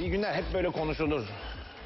İyi günler. Hep böyle konuşulur.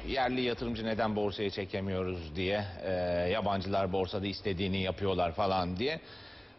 Yerli yatırımcı neden borsaya çekemiyoruz diye. Ee, yabancılar borsada istediğini yapıyorlar falan diye.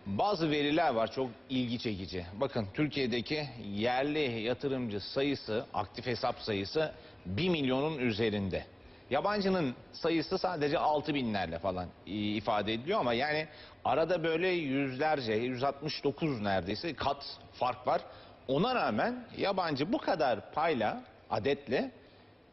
Bazı veriler var çok ilgi çekici. Bakın Türkiye'deki yerli yatırımcı sayısı, aktif hesap sayısı 1 milyonun üzerinde. Yabancının sayısı sadece 6 binlerle falan ifade ediliyor ama yani arada böyle yüzlerce, 169 neredeyse kat fark var. Ona rağmen yabancı bu kadar payla, adetle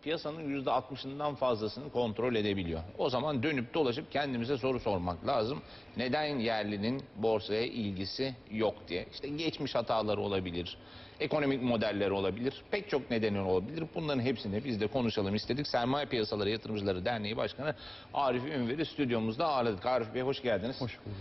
piyasanın %60'ından fazlasını kontrol edebiliyor. O zaman dönüp dolaşıp kendimize soru sormak lazım. Neden yerlinin borsaya ilgisi yok diye. İşte geçmiş hataları olabilir, ekonomik modeller olabilir, pek çok nedeni olabilir. Bunların hepsini biz de konuşalım istedik. Sermaye Piyasaları Yatırımcıları Derneği Başkanı Arif Ünver'i stüdyomuzda ağırladık. Arif Bey hoş geldiniz. Hoş bulduk.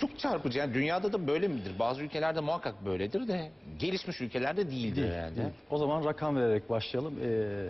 Çok çarpıcı. Yani dünyada da böyle midir? Bazı ülkelerde muhakkak böyledir de gelişmiş ülkelerde değildir Değil, herhalde. değil. O zaman rakam vererek başlayalım. Ee,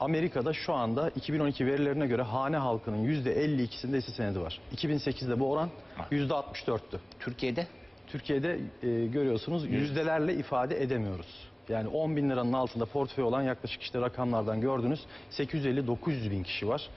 Amerika'da şu anda 2012 verilerine göre hane halkının %52'sinde hisse senedi var. 2008'de bu oran Ha. %64'tü. Türkiye'de Türkiye'de e, görüyorsunuz yüzdelerle ifade edemiyoruz. Yani 10 bin liranın altında portföy olan yaklaşık işte rakamlardan gördünüz 850-900 bin kişi var.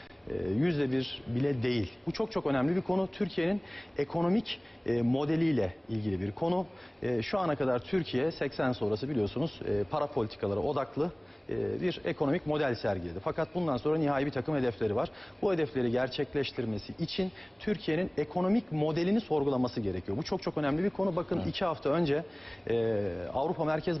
E, Yüzde bir bile değil. Bu çok çok önemli bir konu. Türkiye'nin ekonomik e, modeliyle ilgili bir konu. E, Şu ana kadar Türkiye 80 sonrası biliyorsunuz e, para politikaları odaklı e, bir ekonomik model sergiledi. Fakat bundan sonra nihai bir takım hedefleri var. Bu hedefleri gerçekleştirmesi için Türkiye'nin ekonomik modelini sorgulaması gerekiyor. Bu çok çok önemli bir konu. Bakın iki hafta önce e, Avrupa Merkez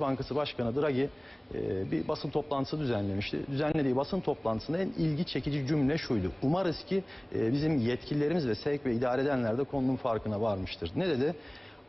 Bankası Başkanı Draghi e, bir basın toplantısı düzenlemişti. Düzenlediği basın toplantısında en ilgi çekici cümle şuydu. Umarız ki e, bizim yetkililerimiz ve sevk ve idare edenler de konunun farkına varmıştır. Ne dedi?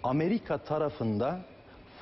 Amerika tarafında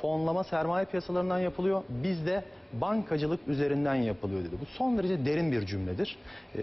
fonlama sermaye piyasalarından yapılıyor. Bizde bankacılık üzerinden yapılıyor dedi. Bu son derece derin bir cümledir. Ee,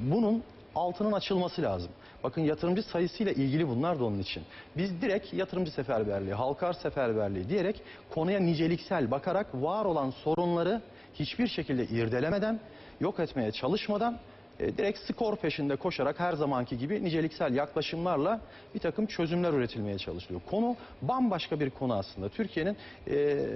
bunun altının açılması lazım. Bakın yatırımcı sayısıyla ilgili bunlar da onun için. Biz direkt yatırımcı seferberliği, halkar seferberliği diyerek konuya niceliksel bakarak var olan sorunları hiçbir şekilde irdelemeden, yok etmeye çalışmadan e, direkt skor peşinde koşarak her zamanki gibi niceliksel yaklaşımlarla bir takım çözümler üretilmeye çalışılıyor. Konu bambaşka bir konu aslında. Türkiye'nin e,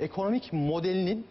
ekonomik modelinin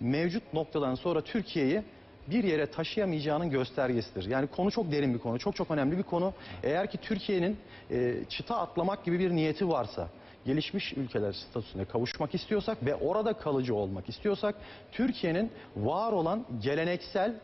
mevcut noktadan sonra Türkiye'yi bir yere taşıyamayacağının göstergesidir. Yani konu çok derin bir konu, çok çok önemli bir konu. Eğer ki Türkiye'nin e, çıta atlamak gibi bir niyeti varsa, gelişmiş ülkeler statüsüne kavuşmak istiyorsak ve orada kalıcı olmak istiyorsak, Türkiye'nin var olan geleneksel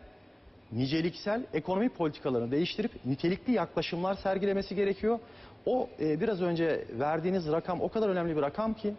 niceliksel ekonomi politikalarını değiştirip nitelikli yaklaşımlar sergilemesi gerekiyor. O e, biraz önce verdiğiniz rakam o kadar önemli bir rakam ki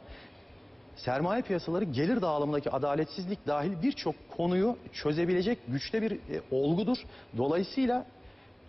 sermaye piyasaları gelir dağılımındaki adaletsizlik dahil birçok konuyu çözebilecek güçte bir e, olgudur. Dolayısıyla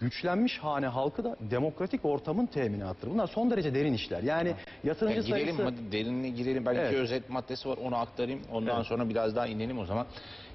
güçlenmiş hane halkı da demokratik ortamın teminatıdır. Bunlar son derece derin işler. Yani yatırımcı Ya girelim sayısı... hadi derinine girelim. Ben iki Evet. özet maddesi var onu aktarayım. Ondan Evet. sonra biraz daha inelim o zaman.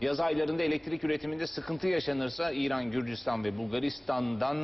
Yaz aylarında elektrik üretiminde sıkıntı yaşanırsa İran, Gürcistan ve Bulgaristan'dan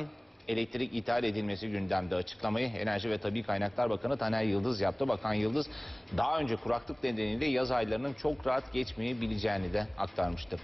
elektrik ithal edilmesi gündemde açıklamayı Enerji ve Tabi Kaynaklar Bakanı Taner Yıldız yaptı. Bakan Yıldız daha önce kuraklık nedeniyle yaz aylarının çok rahat geçmeyebileceğini de aktarmıştı.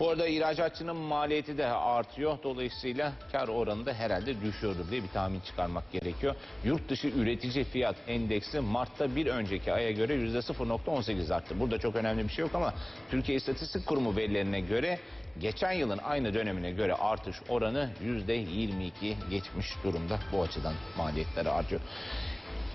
Bu arada ihracatçının maliyeti de artıyor. Dolayısıyla kar oranı da herhalde düşüyordur diye bir tahmin çıkarmak gerekiyor. Yurt dışı üretici fiyat endeksi Mart'ta bir önceki aya göre %0.18 arttı. Burada çok önemli bir şey yok ama Türkiye İstatistik Kurumu verilerine göre geçen yılın aynı dönemine göre artış oranı %22 geçmiş durumda. Bu açıdan maliyetleri artıyor.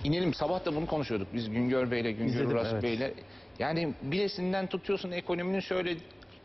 İnelim sabah da bunu konuşuyorduk biz Güngör Bey'le, Güngör İzledim, Uras evet. Bey'le. Yani birisinden tutuyorsun ekonominin şöyle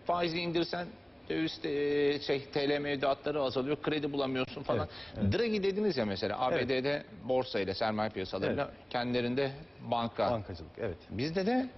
faizi indirsen döviz e, şey TL mevduatları azalıyor, kredi bulamıyorsun falan. Evet, Draghi dediniz ya mesela ABD'de borsayla, sermaye piyasalarıyla kendilerinde banka. Bankacılık, evet. Bizde de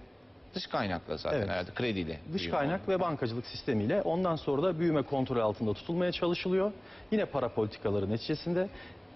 dış kaynakla zaten Evet. herhalde krediyle. Dış kaynak ve bankacılık sistemiyle ondan sonra da büyüme kontrol altında tutulmaya çalışılıyor. Yine para politikaları neticesinde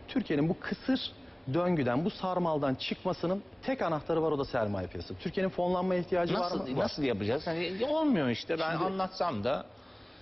Türkiye'nin bu kısır döngüden, bu sarmaldan çıkmasının tek anahtarı var o da sermaye piyasası. Türkiye'nin fonlanmaya ihtiyacı var Nasıl, mı? Var. nasıl yapacağız? Hani olmuyor işte ben Şimdi- anlatsam da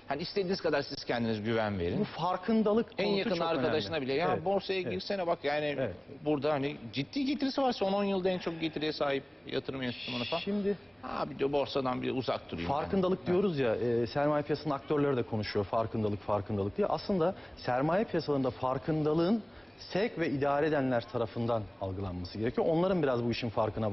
hani istediğiniz kadar siz kendiniz güven verin. Bu farkındalık En yakın arkadaşına önemli. bile ya Evet, borsaya evet. girsene bak yani Evet. burada hani ciddi getirisi var son 10 yılda en çok getiriye sahip yatırım enstrümanı falan. Şimdi Abi diyor borsadan bir uzak durayım. farkındalık diyoruz ya, e, sermaye piyasasının aktörleri de konuşuyor farkındalık, farkındalık diye. Aslında sermaye piyasalarında farkındalığın sevk ve idare edenler tarafından algılanması gerekiyor. Onların biraz bu işin farkına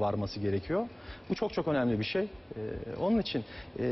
varması gerekiyor. Bu çok çok önemli bir şey. Ee, onun için e,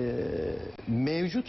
mevcut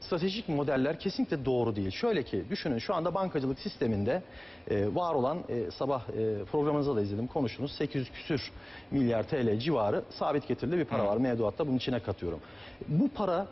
stratejik modeller kesinlikle doğru değil. Şöyle ki düşünün şu anda bankacılık sisteminde e, var olan e, sabah e, programınızda da izledim konuştunuz 800 küsür milyar TL civarı sabit getirili bir para var. Mevduatta bunun içine katıyorum. Bu para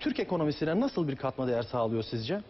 Türk ekonomisine nasıl bir katma değer sağlıyor sizce?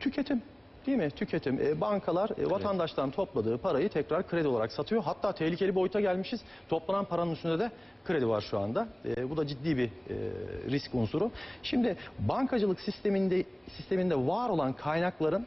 Tüketim. Değil mi? Tüketim. E, bankalar e, vatandaştan topladığı parayı tekrar kredi olarak satıyor. Hatta tehlikeli boyuta gelmişiz. Toplanan paranın üstünde de kredi var şu anda. E, bu da ciddi bir e, risk unsuru. Şimdi bankacılık sisteminde sisteminde var olan kaynakların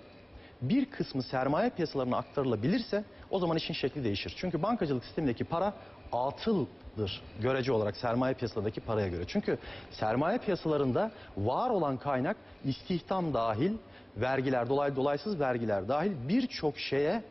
bir kısmı sermaye piyasalarına aktarılabilirse o zaman işin şekli değişir. Çünkü bankacılık sistemindeki para atıldır görece olarak sermaye piyasalarındaki paraya göre. Çünkü sermaye piyasalarında var olan kaynak istihdam dahil, vergiler, dolay dolaysız vergiler dahil birçok şeye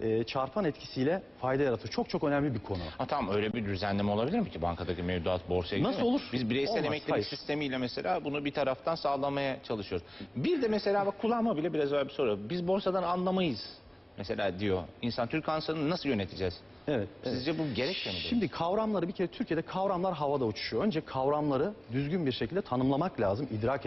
e, çarpan etkisiyle fayda yaratır. Çok çok önemli bir konu. Ha tamam öyle bir düzenleme olabilir mi ki bankadaki mevduat borsaya Nasıl olur? Biz bireysel Olmaz, emeklilik hayır. sistemiyle mesela bunu bir taraftan sağlamaya çalışıyoruz. Bir de mesela bak kulağıma bile biraz öyle bir soru. Biz borsadan anlamayız mesela diyor. İnsan Türk ansarını nasıl yöneteceğiz? Evet. Sizce bu gerekçe mi? Şimdi kavramları bir kere Türkiye'de kavramlar havada uçuşuyor. Önce kavramları düzgün bir şekilde tanımlamak lazım, idrak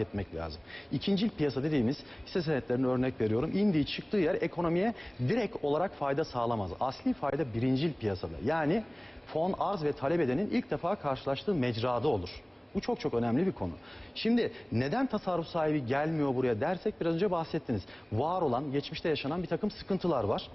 etmek lazım. İkincil piyasa dediğimiz hisse senetlerine örnek veriyorum. İndiği çıktığı yer ekonomiye direkt olarak fayda sağlamaz. Asli fayda birincil piyasada. Yani fon arz ve talep edenin ilk defa karşılaştığı mecrada olur. Bu çok çok önemli bir konu. Şimdi neden tasarruf sahibi gelmiyor buraya dersek biraz önce bahsettiniz. Var olan, geçmişte yaşanan bir takım sıkıntılar var.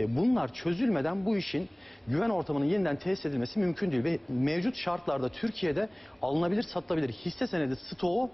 E, bunlar çözülmeden bu işin güven ortamının yeniden tesis edilmesi mümkün değil. Ve mevcut şartlarda Türkiye'de alınabilir, satılabilir hisse senedi stoğu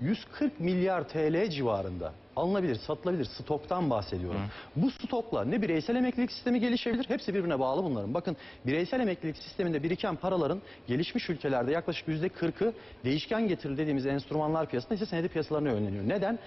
140 milyar TL civarında. Alınabilir, satılabilir stoktan bahsediyorum. Bu stokla ne bireysel emeklilik sistemi gelişebilir, hepsi birbirine bağlı bunların. Bakın bireysel emeklilik sisteminde biriken paraların gelişmiş ülkelerde yaklaşık %40'ı değişken getirili dediğimiz enstrümanlar piyasasında hisse senedi piyasalarına yönleniyor. Neden?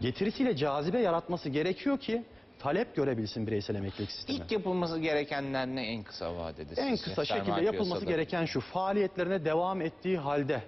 Getirisiyle cazibe yaratması gerekiyor ki talep görebilsin bireysel emeklilik sistemi. İlk yapılması gerekenler ne en kısa vadede? En sizce? kısa Sermaye şekilde yapılması piyasada. gereken şu faaliyetlerine devam ettiği halde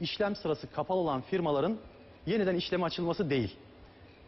işlem sırası kapalı olan firmaların yeniden işleme açılması değil.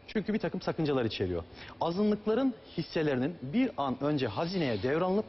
Çünkü bir takım sakıncalar içeriyor. Azınlıkların hisselerinin bir an önce hazineye devralınıp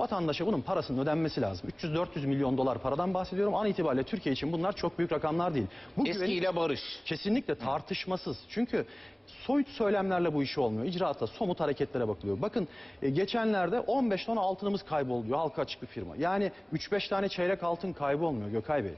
vatandaşa bunun parasının ödenmesi lazım. 300-400 milyon dolar paradan bahsediyorum. An itibariyle Türkiye için bunlar çok büyük rakamlar değil. Bu Eskiyle barış. Kesinlikle tartışmasız. Çünkü soyut söylemlerle bu iş olmuyor. İcraatta somut hareketlere bakılıyor. Bakın e, geçenlerde 15 ton altınımız kayboluyor halka açık bir firma. Yani 3-5 tane çeyrek altın kaybolmuyor Gökay Bey.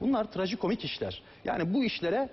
Bunlar trajikomik işler. Yani bu işlere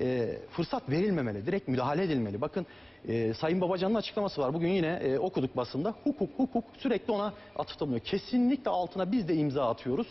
e, fırsat verilmemeli. Direkt müdahale edilmeli. Bakın e, Sayın Babacan'ın açıklaması var. Bugün yine e, okuduk basında. Hukuk, hukuk sürekli ona atıf bulunuyor. Kesinlikle altına biz de imza atıyoruz.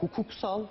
Hukuksal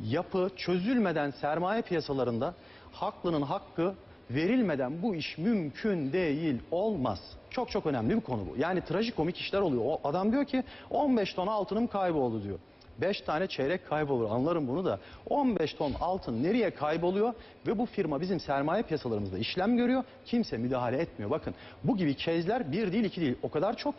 yapı çözülmeden sermaye piyasalarında haklının hakkı verilmeden bu iş mümkün değil, olmaz. Çok çok önemli bir konu bu. Yani trajikomik işler oluyor. O adam diyor ki 15 ton altınım kayboldu diyor. 5 tane çeyrek kaybolur anlarım bunu da 15 ton altın nereye kayboluyor ve bu firma bizim sermaye piyasalarımızda işlem görüyor kimse müdahale etmiyor bakın bu gibi case'ler bir değil iki değil o kadar çok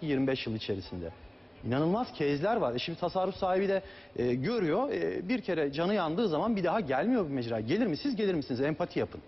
25 yıl içerisinde İnanılmaz case'ler var. E şimdi tasarruf sahibi de e, görüyor. E, bir kere canı yandığı zaman bir daha gelmiyor bu mecra. Gelir mi siz gelir misiniz? Empati yapın.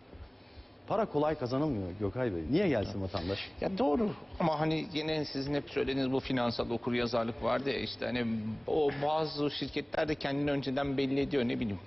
Para kolay kazanılmıyor Gökay Bey. Niye gelsin vatandaş? Ya doğru ama hani yine sizin hep söylediğiniz bu finansal okuryazarlık vardı ya işte hani o bazı şirketler de kendini önceden belli ediyor ne bileyim.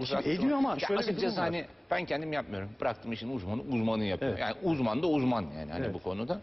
Uzak ediyor ama şöyle bir açıkçası durum var. hani ben kendim yapmıyorum. Bıraktım işin uzmanı uzmanı yapıyor. Evet. Yani uzman da uzman yani hani Evet. bu konuda.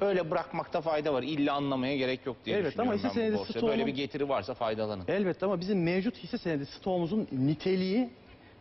Öyle bırakmakta fayda var. İlla anlamaya gerek yok diye Evet, ama düşünüyorum hisse ben bu senedi borsaya. stoğunun- Böyle bir getiri varsa faydalanın. Elbette ama bizim mevcut hisse senedi stoğumuzun niteliği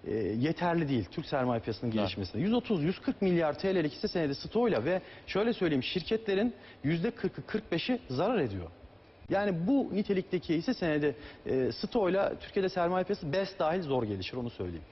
e, yeterli değil Türk sermaye piyasasının gelişmesine. 130-140 milyar TL'lik hisse senedi stoğuyla ve şöyle söyleyeyim şirketlerin %40'ı 45'i zarar ediyor. Yani bu nitelikteki hisse senedi e, stoğuyla Türkiye'de sermaye piyasası BES dahil zor gelişir onu söyleyeyim.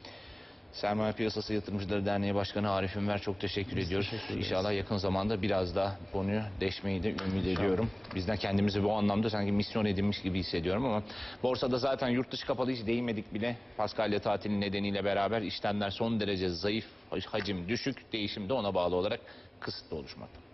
Sermaye Piyasası Yatırımcıları Derneği Başkanı Arif Ünver çok teşekkür ediyoruz. teşekkür ederiz. İnşallah yakın zamanda biraz daha konuyu deşmeyi de ümit ediyorum. Bizden kendimizi bu anlamda sanki misyon edinmiş gibi hissediyorum ama borsada zaten yurt dışı kapalı hiç değinmedik bile. Paskalya tatili nedeniyle beraber işlemler son derece zayıf, hacim düşük, değişim de ona bağlı olarak kısıtlı oluşmakta.